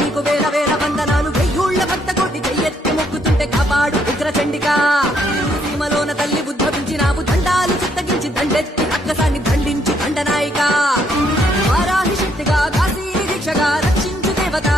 నీకు వేల వేల వందనాలు వెయ్యూళ్ళ భర్త కోటి చెయ్యెత్తి మొక్కుతుంటే కాపాడు ఉగ్ర చండికా. సీమలోన తల్లి ఉద్భవించి నావు దండాలు చిత్తగించి దండెత్తి అక్కసాన్ని దండించు దండనాయిక. వారాహి శక్తిగా కాశీ దీక్షగా రక్షించు దేవత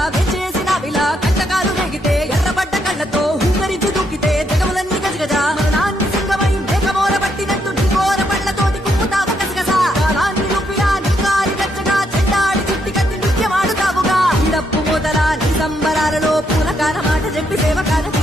చెప్పి సేవ కాదు.